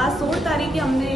આ સોળ તારીખે અમને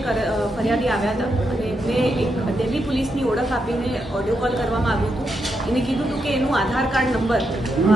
ફરિયાદી આવ્યા હતા અને એમને એક દિલ્હી પોલીસની ઓળખ આપીને ઓડિયો કોલ કરવામાં આવ્યું હતું. એને કીધું હતું કે એનું Aadhaar card number,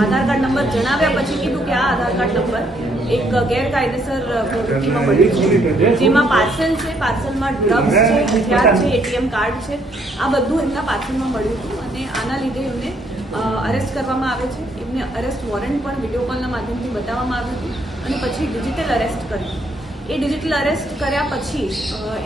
Aadhaar card number જણાવ્યા પછી કીધું કે આ આધાર કાર્ડ નંબર એક ગેરકાયદેસર પ્રવૃત્તિમાં મળ્યું છે. જેમાં પાર્સલ છે, પાર્સલમાં ડ્રગ્સ છે, હથિયાર છે એટીએમ કાર્ડ છે. આ બધું એમના પાર્સલમાં મળ્યું હતું અને આના લીધે એમને અરેસ્ટ કરવામાં આવે છે. એમને અરેસ્ટ વોરંટ પણ વીડિયો કોલના માધ્યમથી બતાવવામાં આવ્યું હતું અને પછી ડિજિટલ અરેસ્ટ કર્યું. એ ડિજિટલ અરેસ્ટ કર્યા પછી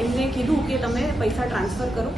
એમને કીધું કે તમે પૈસા ટ્રાન્સફર કરો.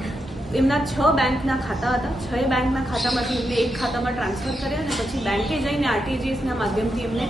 એમના છ બેંકના ખાતા હતા. છ બેંકના ખાતામાંથી એમને એક ખાતામાં ટ્રાન્સફર કર્યા અને પછી બેંકે જઈને આરટીજીએસના માધ્યમથી એમને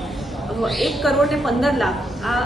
એક કરોડ ને પંદર લાખ આ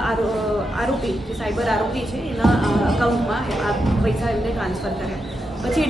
આરોપી, જે સાયબર આરોપી છે, એના અકાઉન્ટમાં આ પૈસા એમને ટ્રાન્સફર કર્યા. પછી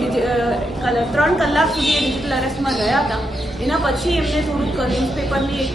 ત્રણ કલાક સુધી એ ડિજિટલ અરેસ્ટમાં રહ્યા હતા. એના પછી એમને થોડુંક ન્યૂઝપેપરની એક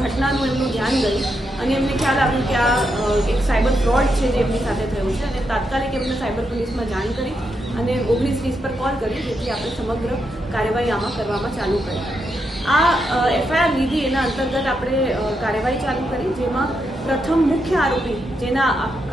ઘટનાનું એમનું ધ્યાન ગયું. અને એમને ખ્યાલ આવ્યું કે આ એક સાયબર ફ્રોડ છે જે એમની સાથે થયું છે અને તાત્કાલિક એમને સાયબર પોલીસમાં જાણ કરી અને ઓગણીસ વીસ પર કોલ કરી જેથી આપણે સમગ્ર કાર્યવાહી આમાં કરવામાં ચાલુ કરી. આ એફઆઈઆર લીધી એના અંતર્ગત આપણે કાર્યવાહી ચાલુ કરી, જેમાં પ્રથમ મુખ્ય આરોપી જેના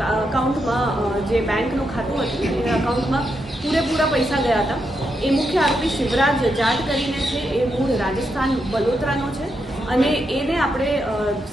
અકાઉન્ટમાં જે બેંકનું ખાતું હતું એના અકાઉન્ટમાં પૂરેપૂરા પૈસા ગયા હતા. એ મુખ્ય આરોપી શિવરાજ જાટ કરીને છે, એ મૂળ રાજસ્થાન બલોત્રાનો છે અને એને આપણે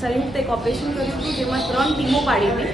સંયુક્ત એક ઓપરેશન કર્યું હતું, જેમાં ત્રણ ટીમો પાડી હતી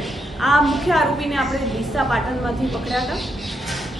આ મુખ્ય આરોપીને આપણે ડીસા પાટણમાંથી પકડ્યા હતા.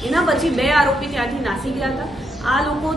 એના પછી બે આરોપી ત્યાંથી નાસી ગયા હતા. આ લોકો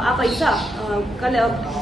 આ પૈસા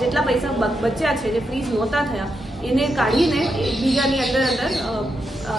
જેટલા પૈસા બચ્યા છે, જે ફ્રીઝ નહોતા થયા, એને કાઢીને એકબીજાની અંદર અંદર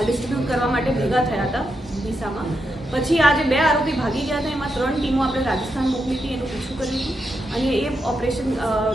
ડિસ્ટ્રીબ્યુટ કરવા માટે ભેગા થયા હતા દિશામાં પછી આ જે બે આરોપી ભાગી ગયા હતા, એમાં ત્રણ ટીમો આપણે રાજસ્થાન મોકલી હતી, એનું પીછું કર્યું હતું. અને એ ઓપરેશન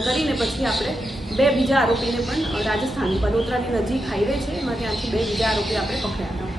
કરીને પછી આપણે બે બીજા આરોપીને પણ રાજસ્થાન, વડોદરાની નજીક હાઈવે છે, એમાં ત્યાંથી બે બીજા આરોપી આપણે પકડ્યા હતા.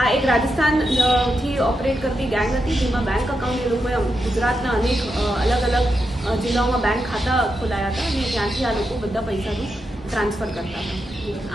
આ એક રાજસ્થાનથી ઓપરેટ કરતી ગેંગ હતી, જેમાં બેંક અકાઉન્ટ એ લોકોએ ગુજરાતના અનેક અલગ અલગ જિલ્લાઓમાં બેંક ખાતા ખોલાયા હતા અને ત્યાંથી આ લોકો બધા પૈસાનું ટ્રાન્સફર કરતા હતા.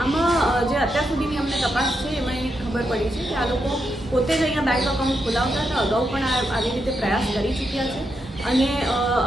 આમાં જે અત્યાર સુધીની અમને તપાસ છે, એમાં એવી ખબર પડી છે કે આ લોકો પોતે જ અહીંયા બેંક અકાઉન્ટ ખોલાવતા હતા, અગાઉ પણ આવી રીતે પ્રયાસ કરી ચૂક્યા છે. અને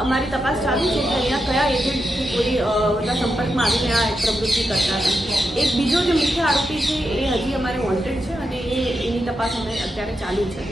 અમારી તપાસ ચાલુ છે કે અહીંયા કયા એજન્ટથી કોઈ સંપર્કમાં આવીને આ પ્રવૃત્તિ કરતા હતા. એક બીજો જે મુખ્ય આરોપી છે એ હજી અમારે વોન્ટેડ છે અને એ, એની તપાસ અમે અત્યારે ચાલુ છે.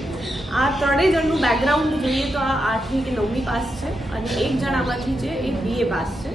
આ ત્રણેય જણનું બેકગ્રાઉન્ડ જોઈએ તો આ આઠમી કે નવમી પાસ છે અને એક જણ આમાંથી છે એ બીએ પાસ છે.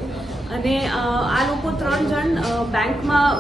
અને આ લોકો ત્રણ જણ બેંકમાં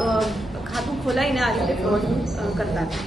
ખાતું ખોલાવીને આ રીતે ફ્રોડ કરતા હતા.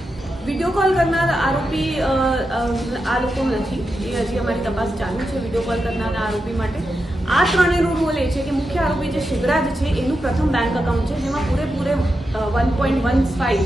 વીડિયો કોલ કરનાર આરોપી આ લોકો નથી. એ હજી અમારી તપાસ ચાલુ છે વીડિયો કોલ કરનારા આરોપી માટે. આ ત્રણેયનો રોલ એ છે કે મુખ્ય આરોપી જે શિવરાજ છે, એનું પ્રથમ બેંક અકાઉન્ટ છે, જેમાં પૂરેપૂરે one point one five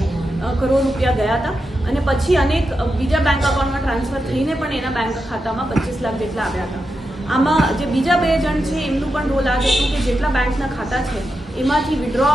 crore રૂપિયા ગયા હતા. અને પછી અનેક બીજા બેંક અકાઉન્ટમાં ટ્રાન્સફર થઈને પણ એના બેંક ખાતામાં પચીસ લાખ જેટલા આવ્યા હતા. આમાં જે બીજા બે જણ છે, એમનું પણ રોલ આ હતું કે જેટલા બેંકના ખાતા છે, એમાંથી વિડ્રો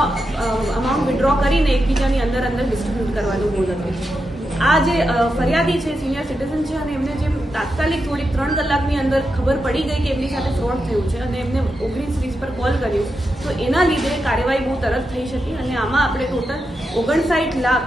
અમાઉન્ટ વિડ્રો કરીને એકબીજાની અંદર અંદર ડિસ્ટ્રીબ્યુટ કરવાનું રોલ હતું. આ જે ફરિયાદી છે સિનિયર સિટીઝન છે અને એમને જે તાત્કાલિક થોડીક ત્રણ કલાકની અંદર ખબર પડી ગઈ કે એમની સાથે ફ્રોડ થયું છે અને એમને ઓગણીસ વીસ પર કોલ કર્યો. તો એના લીધે કાર્યવાહી બહુ તરત થઈ શકી અને આમાં આપણે ટોટલ ઓગણસાઠ લાખ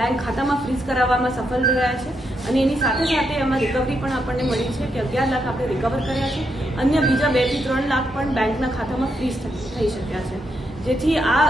બેંક ખાતામાં ફ્રીઝ કરાવવામાં સફળ રહ્યા છે. અને એની સાથે સાથે એમાં રિકવરી પણ આપણને મળી છે કે અગિયાર લાખ આપણે રિકવર કર્યા છે. અન્ય બીજા બેથી ત્રણ લાખ પણ બેંકના ખાતામાં ફ્રીઝ થઈ શક્યા છે. જેથી આ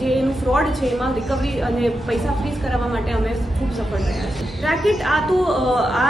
જે એનું ફ્રોડ છે એમાં રિકવરી અને પૈસા ફ્રીઝ કરાવવા માટે અમે ખૂબ સફળ રહ્યા છીએ. રેકેટ આ તો આ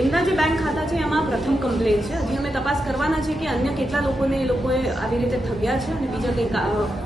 એમના જે બેંક ખાતા છે, એમાં પ્રથમ કમ્પ્લેન છે. હજી અમે તપાસ કરવાના છે કે અન્ય કેટલા લોકોને એ લોકોએ આવી રીતે ઠગ્યા છે અને બીજા કંઈક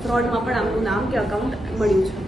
ફ્રોડમાં પણ આમનું નામ કે અકાઉન્ટ મળ્યું છે.